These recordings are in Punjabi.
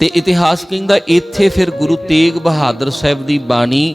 ਤੇ ਇਤਿਹਾਸ ਕਹਿੰਦਾ ਇੱਥੇ ਫਿਰ ਗੁਰੂ ਤੇਗ ਬਹਾਦਰ ਸਾਹਿਬ ਦੀ ਬਾਣੀ,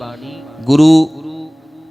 ਗੁਰੂ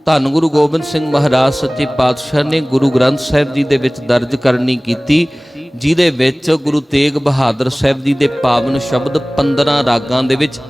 ਧੰਨ ਗੁਰੂ ਗੋਬਿੰਦ ਸਿੰਘ ਮਹਾਰਾਜ ਸੱਚੇ ਪਾਤਸ਼ਾਹ ਨੇ ਗੁਰੂ ਗ੍ਰੰਥ ਸਾਹਿਬ ਜੀ ਦੇ ਵਿੱਚ ਦਰਜ ਕਰਨੀ ਕੀਤੀ, ਜਿਹਦੇ ਵਿੱਚ ਗੁਰੂ ਤੇਗ ਬਹਾਦਰ ਸਾਹਿਬ ਜੀ ਦੇ ਪਾਵਨ ਸ਼ਬਦ 15 ਰਾਗਾਂ ਦੇ ਵਿੱਚ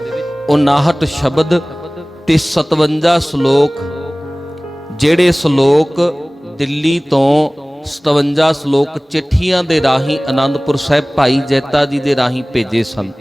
59 ਸ਼ਬਦ ਤੇ 57 ਸ਼ਲੋਕ, ਜਿਹੜੇ ਸ਼ਲੋਕ ਦਿੱਲੀ ਤੋਂ 57 ਸ਼ਲੋਕ ਚਿੱਠੀਆਂ ਦੇ ਰਾਹੀਂ ਆਨੰਦਪੁਰ ਸਾਹਿਬ ਭਾਈ ਜੈਤਾ ਜੀ ਦੇ ਰਾਹੀਂ ਭੇਜੇ ਸਨ।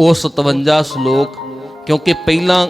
ਉਹ 57 ਸ਼ਲੋਕ, ਕਿਉਂਕਿ ਪਹਿਲਾਂ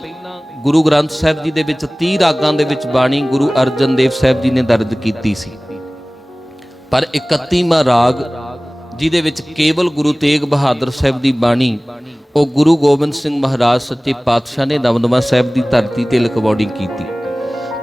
ਗੁਰੂ ਗ੍ਰੰਥ ਸਾਹਿਬ ਜੀ ਦੇ ਵਿੱਚ 30 ਰਾਗਾਂ ਦੇ ਵਿੱਚ ਬਾਣੀ ਗੁਰੂ ਅਰਜਨ ਦੇਵ ਸਾਹਿਬ ਜੀ ਨੇ ਦਰਜ ਕੀਤੀ ਸੀ। ਪਰ 31ਵਾਂ ਰਾਗ, ਜਿਹਦੇ ਵਿੱਚ ਕੇਵਲ ਗੁਰੂ ਤੇਗ ਬਹਾਦਰ ਸਾਹਿਬ ਦੀ ਬਾਣੀ, ਉਹ ਗੁਰੂ ਗੋਬਿੰਦ ਸਿੰਘ ਮਹਾਰਾਜ ਸੱਚੇ ਪਾਤਸ਼ਾਹ ਨੇ ਦਮਦਮਾ ਸਾਹਿਬ ਦੀ ਧਰਤੀ ਤੇ ਲਿਖਵਾਉਣੀ ਕੀਤੀ।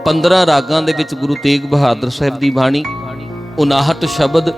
15 ਰਾਗਾਂ ਦੇ ਵਿੱਚ ਗੁਰੂ ਤੇਗ ਬਹਾਦਰ ਸਾਹਿਬ ਦੀ ਬਾਣੀ 59 ਸ਼ਬਦ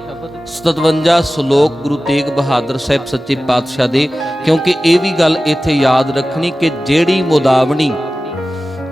57 ਸ਼ਲੋਕ ਗੁਰੂ ਤੇਗ ਬਹਾਦਰ ਸਾਹਿਬ ਸੱਚੇ ਪਾਤਸ਼ਾਹ ਦੇ, ਕਿਉਂਕਿ ਇਹ ਵੀ ਗੱਲ ਇੱਥੇ ਯਾਦ ਰੱਖਣੀ ਕਿ ਜਿਹੜੀ ਮੁਦਾਵਣੀ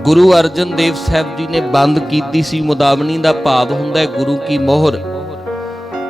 ਗੁਰੂ ਅਰਜਨ ਦੇਵ ਸਾਹਿਬ ਜੀ ਨੇ ਬੰਦ ਕੀਤੀ ਸੀ, ਮੁਦਾਵਣੀ ਦਾ ਭਾਵ ਹੁੰਦਾ ਹੈ ਗੁਰੂ ਕੀ ਮੋਹਰ।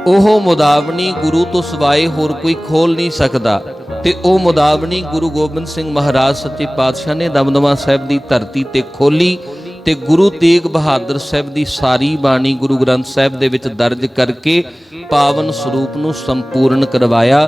ਉਹ ਮੁਦਾਵਣੀ ਗੁਰੂ ਤੋਂ ਸਿਵਾਏ ਹੋਰ ਕੋਈ ਖੋਲ ਨਹੀਂ ਸਕਦਾ ਤੇ ਉਹ ਮੁਦਾਵਣੀ ਗੁਰੂ ਗੋਬਿੰਦ ਸਿੰਘ ਮਹਾਰਾਜ ਸੱਚੇ ਪਾਤਸ਼ਾਹ ਨੇ ਦਮਦਮਾ ਸਾਹਿਬ ਦੀ ਧਰਤੀ ਤੇ ਖੋਲੀ ਤੇ ਗੁਰੂ ਤੇਗ ਬਹਾਦਰ ਸਾਹਿਬ ਦੀ ਸਾਰੀ ਬਾਣੀ ਗੁਰੂ ਗ੍ਰੰਥ ਸਾਹਿਬ ਦੇ ਵਿੱਚ ਦਰਜ ਕਰਕੇ ਪਾਵਨ ਸਰੂਪ ਨੂੰ ਸੰਪੂਰਨ ਕਰਵਾਇਆ।